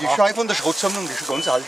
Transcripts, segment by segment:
Die Scheibe von der Schrottsammlung, die ist schon ganz alt.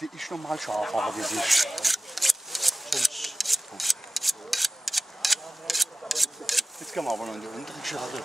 Sie ist normal scharf, aber das ist. Kann man aber noch in die andere Schale.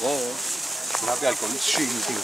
Ja, ja. Ich habe ja ein ganz schönes Ding.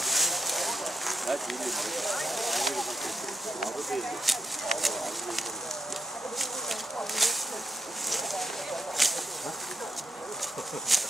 Verschiedene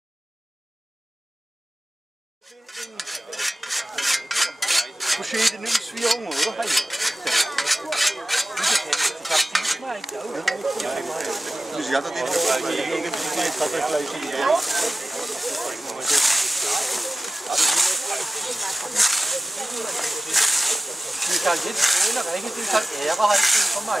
egentlig sagt jeg var helt på meg.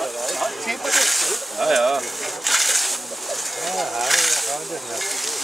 Se på det. Ja, ja. Ja, her, her, her.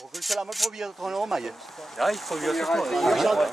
Porque se la mejor vía con Omaya. Ay, fue yo.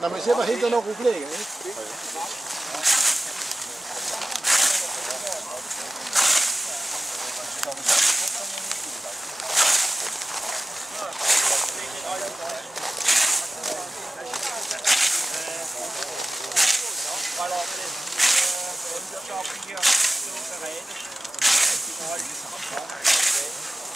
No me lleva gente no cumple.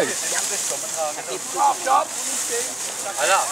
Gegen Druck läuft. Alter.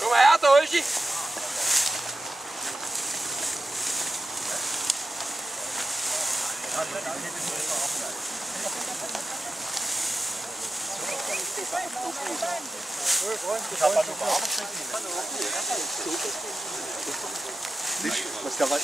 Komm mal her, da ist Was kann man?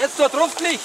Jetzt da drauf gleich.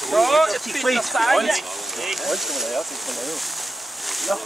So, jetzt bist du fein.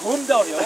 Rum da, ja.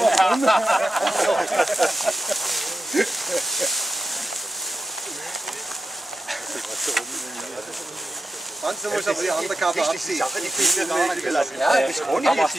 Hans, du musst aber die Undercover abziehen. Sache, die finden wir gar nicht gelassen. Ja, das kann ich. Aber,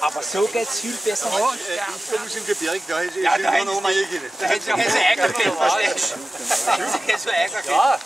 aber so geht es viel besser. Ich komme aus dem Gebirge, da ist ja, da noch mal hier Da hätte ich so Ärger gegeben, verstehst du? Da hätte ich so Ärger gegeben. Ja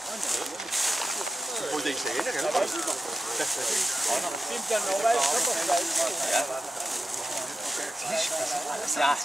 nicht ikke hele, kan das stimmt Ja,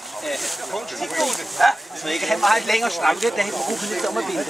så jeg kan have meget længere snakke, da han bruger lidt om at binde.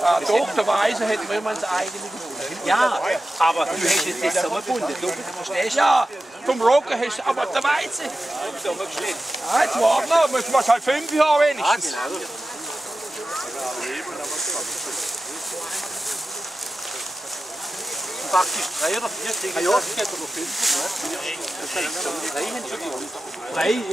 Ja, doch, der Weise hätten wir immer das eigene gefunden. Ja, aber du hättest das Sommerbunden, du verstehst? Ja, vom Rocker hast du aber der Weise. Im Sommer geschnitten. Ja, jetzt warten wir, müssen wir es halt fünf Jahre wenigstens. Ja, genau.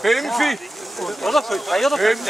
50. Oder? Für drei oder fünf?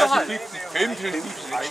50.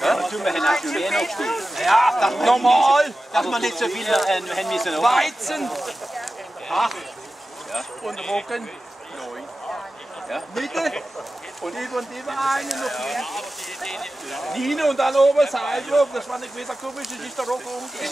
Da tun wir hin auf. Ja, das ist normal. Dass man nicht so viel äh, haben müssen. Weizen. Acht. Ja. Und Roggen. Neun. Ja. Mitte. Und über und über eine noch. Linie und dann oben Seilwurf. Das war nicht wieder komisch, das ist der Roggen umgekehrt.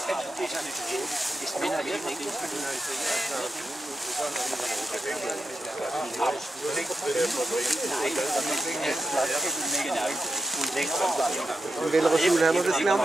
In welcher Schule haben wir das gelernt?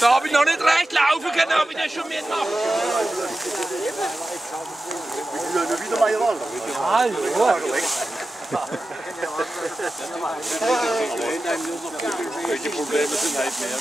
Da habe ich noch nicht recht laufen können, habe ich das schon mitgemacht. Ja, nur wieder mal hier ran. Welche Probleme sind halt mehr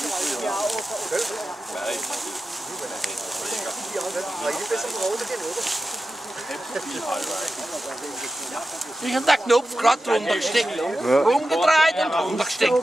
Ich habe den Knopf gerade drunter gesteckt. Rumgedreht und drunter gesteckt.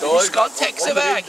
Da ist ganz Hexenwerk.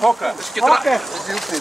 Mecklenburg heißt es Hocker. Hocke.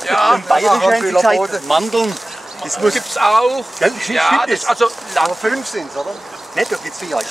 Ja, Bayerisch haben sie gesagt, Mandeln. Das muss, gibt's auch. gell, stimmt Ja, das? das, also Aber fünf sind es, oder? Nicht, da gibt es vier. Also.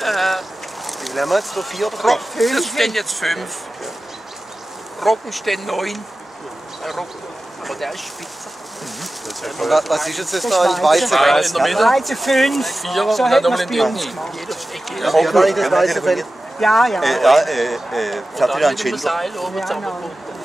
Wie nehmen wir jetzt noch vier oder Rock, fünf? das stehen jetzt fünf. Roggen stehen neun. Aber der ist spitzer. Und wa- Was ist jetzt das da? Ein Weizen? Einer in der Mitte, Weizen fünf. vier und So dann hätten nochmal wir in es uns Mitte. gemacht. Ja, da das Weiße Feld. Ja, ja. Äh, ja, äh, äh, Ferdinand Schindler. Seil oben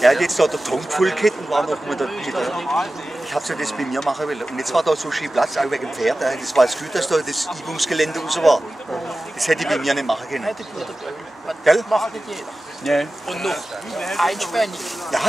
Der hat jetzt da der Trunk vollgehalten, war noch mit der, mit der Ich habe so das bei mir machen wollen. Und jetzt war da so schön Platz, auch wegen dem Pferd. äh, Das war das Gefühl, dass da das Übungsgelände und so war. Das hätte ich bei mir nicht machen können. Gell? Das macht nicht jeder. Nee. Und noch einspännig. Ja,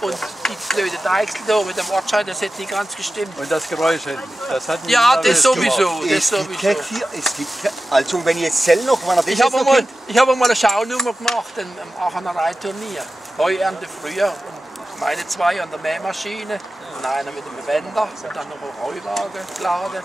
Und die blöde Deichsel da mit dem Wortschein, das hätte nicht ganz gestimmt. Und das Geräusch hätten. Das hatten Ja, wir das sowieso. Das es gibt sowieso. kein Vier, es gibt Also wenn ich jetzt Zell noch, wenn er das Ich habe noch mal, ich habe mal eine Schaunummer gemacht im, im Aachener Reitturnier. Heuernte früher und meine zwei an der Mähmaschine und einer mit dem Wender und dann noch ein Heuwagen geladen.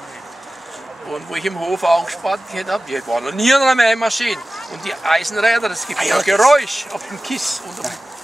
Und wo ich im Hof angespannt habe, ich war noch nie an einer Mähmaschine. Und die Eisenräder, das gibt ja Geräusch auf dem Kiss. Und auf dem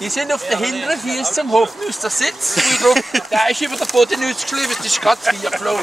die sind auf der hinteren Fies zum Hofnuss, der Sitz, der ist über den Boden ausgeschliffen, das ist gerade vier geflogen.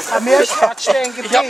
Ich hab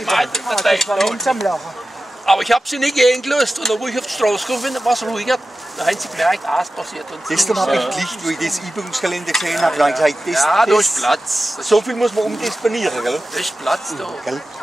Ah, der das Aber ich habe sie nicht gehen gelöst und dann, wo ich auf die Straße gekommen bin, war es ruhiger. Da haben sie gemerkt, ah, es passiert uns gestern habe ich Licht, wo ich das Übungsgelände gesehen habe, dann habe ich gesagt, das, Ja, da ist Platz. So viel muss man umdisponieren, gell? ist Platz da.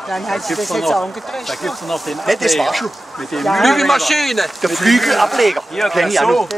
Dann hat sie das jetzt Da angedreht. gibt es noch den Nein, das war schon. mit dem Ja, Flügelmaschine. Der Flügelableger. Hier, Kenn ich auch noch. so,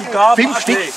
die Gaben Fünf Stück. ablegt.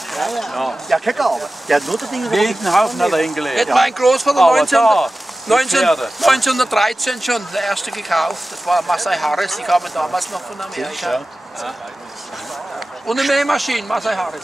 Der hat keine Gabe. Der hat nur das Ding Jeden Haufen hat er hingelegt. Hat mein Großvater Aber 19, da, 19, Pferde. 1913 schon der erste gekauft. Das war Masai Harris, die kamen damals noch von Amerika. Ja. Und eine Mähmaschine, Masai Harris.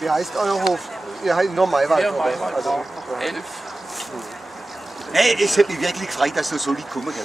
Wie heißt euer Hof? Ihr heißt nur Maiwald, Ja? Maiwald. Also, Elf. Hey, es hat mich wirklich gefreut, dass du so lieb kommen, gell?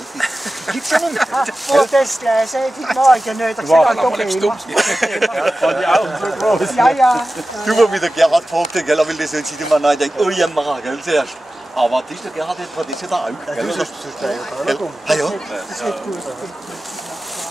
Gibt's ja nicht. Oh, das gelesen hätte ich morgen nicht. Ich die Augen so groß. Ja, ja. Du, wo wieder Gerhard gefragt hat, gell, er will das nicht sieht man nein, denkt, oh ja, machen, gell, zuerst. Aber das ist der Gerhard, hat das ja da auch, gell? das ist das noch kommen. Ah ja? Das wird gut.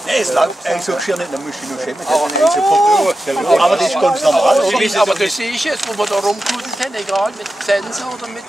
Nee, es läuft, so geschirr nicht, dann muss ich noch schämen, er. Gell, Aber das ist ganz normal? Aber, aber das sehe ich jetzt, wo wir da rumgekudelt haben, egal mit Sensor oder mit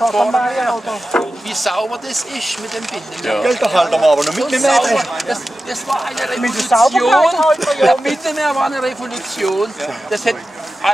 oder wie sauber das ist mit dem Binden. Gell, da halten wir aber noch mit dem. Das, das war eine Revolution. ja Der Bindemeer war eine Revolution. Das hat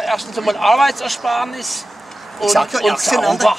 erstens einmal Arbeitsersparnis und, ja, und sauber.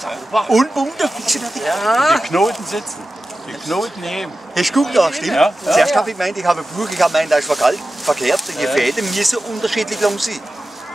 Sauber. Und bunte Fixen. Ja, Die Knoten sitzen. Die Knoten heben. Hast du gut da, stimmt? Ja. Zuerst habe ich gemeint, ich habe ein Buch, ich habe gemeint, da ist verkehrt. verkehrt. Die Fäden müssen unterschiedlich lang sein.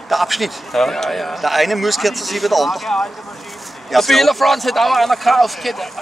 Der Abschnitt. Der eine muss kürzer sein wie der andere. Ja, der Bieler Franz hat auch einer gekauft,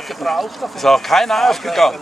gebraucht. Ist auch keiner aufgegangen.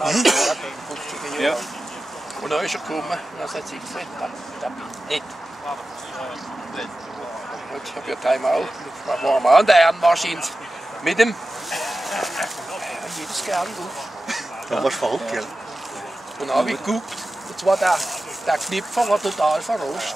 Ja. Und dann ist er gekommen und dann hat sie gesagt, da, da bin ich nicht. Und ich habe ja Time auch. Da waren wir an der Ehrenmaschine mit dem. Jedes gern gut. Da warst du verrückt, gell? Und dann habe ich geguckt, und zwar der, der Knipfer war total verrostet.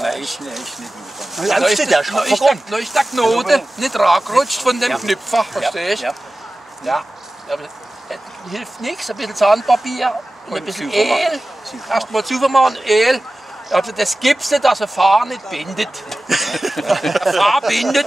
Nein, ist nicht, ist nicht. Da du, ist, der der, ist da ist, der, da ist der Knoten nicht rangerutscht von dem Knüpfer, verstehst du? Ja. Ja. Das hilft nichts, ein bisschen Sandpapier und ein bisschen Öl. Erstmal zuvermachen, Öl. Also das gibt es nicht, dass ein Fahr nicht bindet. ein Fahr bindet.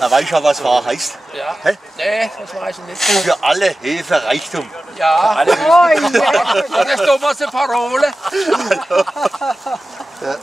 Da weißt du ja, was wahr heißt. Ja. Hä? Nee, das weiß ich nicht. Für alle Hilfe Reichtum. Ja, Oh, ja. das ist damals eine Parole.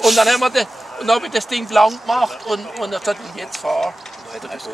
Und dann haben wir das, und dann habe ich das Ding blank gemacht und, und dann gesagt, jetzt fahr. Das ist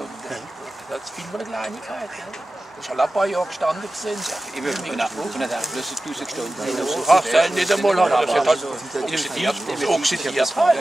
viel eine Kleinigkeit. Das ist schon ein paar Jahre gestanden. Immer von der von der bloß rausgestanden. Ach, sei nicht einmal, hat er das hat halt oxidiert. oxidiert. Da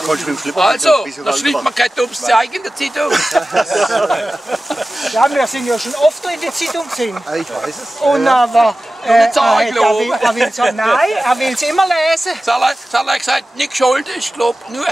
kannst du mit dem Schlipper Also, da drüber. man kein dummes Zeichen in der Zeitung. ja, wir sind ja schon oft in der Zeitung gesehen. Ah, ich weiß es. Und aber äh, er, sagen, hat- er, will, er nein, er will es immer lesen. Soll er, soll er gesagt, nicht schuld, ich glaube nur.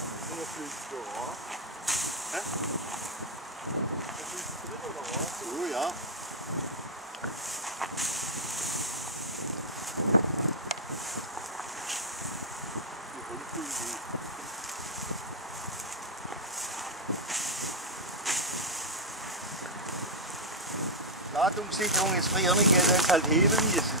Ladungssicherung ist früher nicht, da ist halt heben müssen.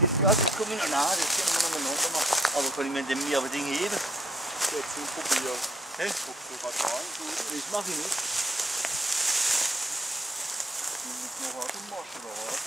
Das, ja, das komme ich noch nach, das können wir noch miteinander machen. Aber kann ich mir dem aber Ding heben? Jetzt mal probieren. Tust. Das mache ich nicht. Du musst noch was machen, oder was?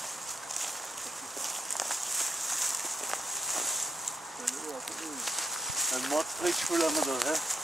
Ein voll haben wir da, hä?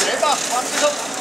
Treba, packe doch.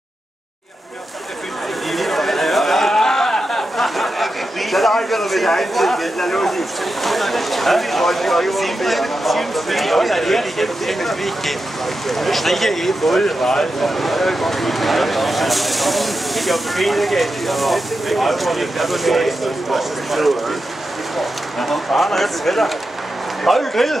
grill.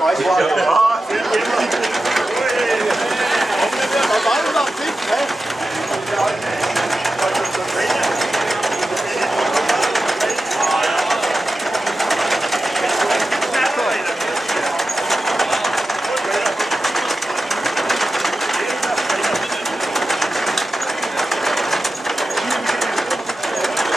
Nei, bra. Ja, det var?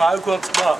Hinter Breger Strahl kurz mal.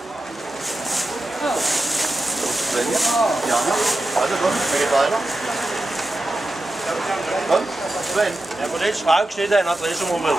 Ja, på den streg steht der en adressnummer.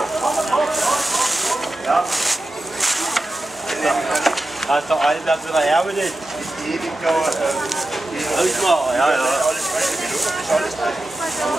Ja. Altså, Albert wieder her med det. Alles mal, ja, ja.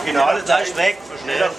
Finale Zeit weg, so schnell.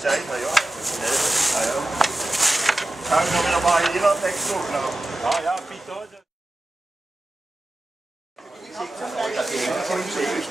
Kan du wieder mal jeder wegsuchen? Ja, ja, bitte.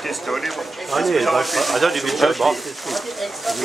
Das tut immer. Also, die will schon machen. Das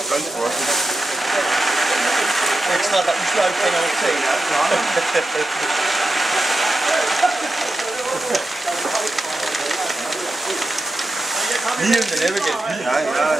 ist ganz. Extra Umschlag kann er auch sehen. Wie in der Nebel geht. Ja, ja.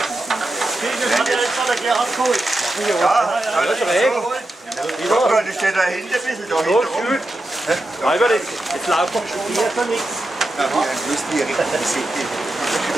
Ja, alles weg. Guck mal, das steht da hinten ein bisschen, da hinten rum. Albert, jetzt, doch schon wieder so nichts. Ja, wie ist die?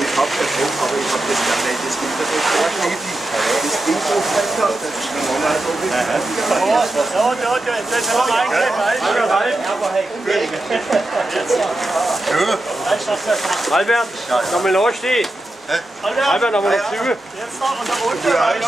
Ich hab das schon, aber ich hab das gar nicht. Das gibt das so vorschläglich. Das Ding so fett hat, das ist schon mal so wie Ja, ja, ja, jetzt ist er reingekommen. Albert, nochmal losstehen. Albert, nochmal noch zu.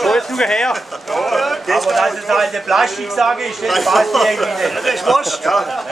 So, jetzt du her. Aber das ist halt eine Plastik, sage ich, das passt irgendwie nicht. Das ist wurscht. Ja.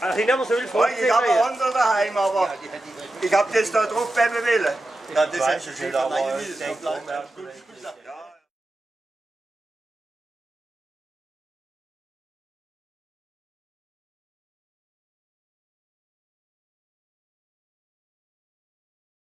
Dahin haben wir so viel Ich Vorteile. habe einen anderen daheim, aber ich habe das da drauf wollen. Ja, das ist schon schön, aber ich denke, Ja.